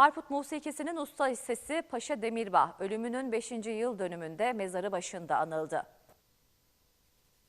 Harput musikisinin usta hissesi Paşa Demirbağ ölümünün 5. yıl dönümünde mezarı başında anıldı.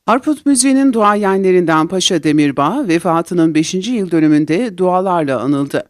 Harput müziğinin duayenlerinden Paşa Demirbağ vefatının 5. yıl dönümünde dualarla anıldı.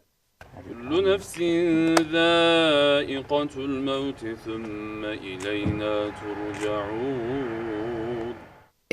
Kullu nefsin zâikatul mevti thumme.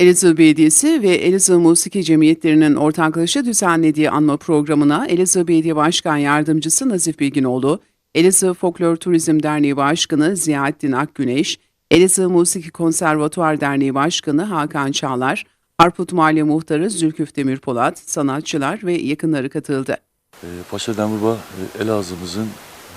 Elazığ Belediyesi ve Elazığ Musiki Cemiyetlerinin ortaklaşa düzenlediği anma programına Elazığ Belediye Başkan Yardımcısı Nazif Bilginoğlu, Elazığ Folklor Turizm Derneği Başkanı Ziyaettin Akgüneş, Elazığ Musiki Konservatuar Derneği Başkanı Hakan Çağlar, Harput Mahalle Muhtarı Zülküf Demirpolat, sanatçılar ve yakınları katıldı. Ee, Paşa Demirbağ e, Elazığ'ımızın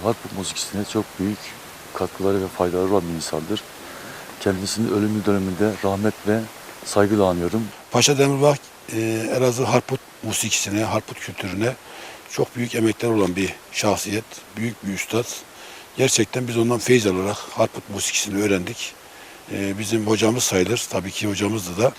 Harput müzikisine çok büyük katkıları ve faydaları olan bir insandır. Kendisini ölümlü döneminde rahmetle saygıyla anıyorum. Paşa Demirbağ e, Elazığ Harput musikisine, Harput kültürüne çok büyük emekler olan bir şahsiyet, büyük bir üstad. Gerçekten biz ondan feyiz alarak Harput musikisini öğrendik. E, bizim hocamız sayılır, tabii ki hocamızdı da.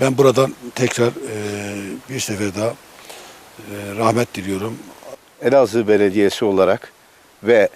Ben buradan tekrar e, bir sefer daha e, rahmet diliyorum. Elazığ Belediyesi olarak ve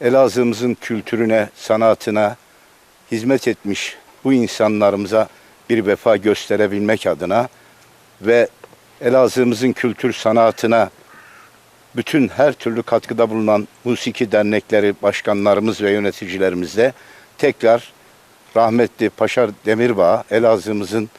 Elazığ'ımızın kültürüne, sanatına hizmet etmiş bu insanlarımıza bir vefa gösterebilmek adına ve Elazığ'ımızın kültür sanatına bütün her türlü katkıda bulunan musiki dernekleri başkanlarımız ve yöneticilerimizle tekrar rahmetli Paşar Demirbağ Elazığ'ımızın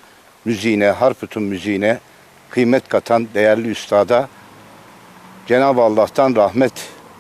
müziğine, Harput'un müziğine kıymet katan değerli üstada Cenab-ı Allah'tan rahmet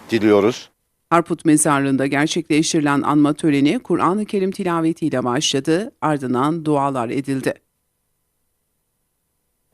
diliyoruz. Harput Mezarlığı'nda gerçekleştirilen anma töreni Kur'an-ı Kerim tilavetiyle başladı, ardından dualar edildi.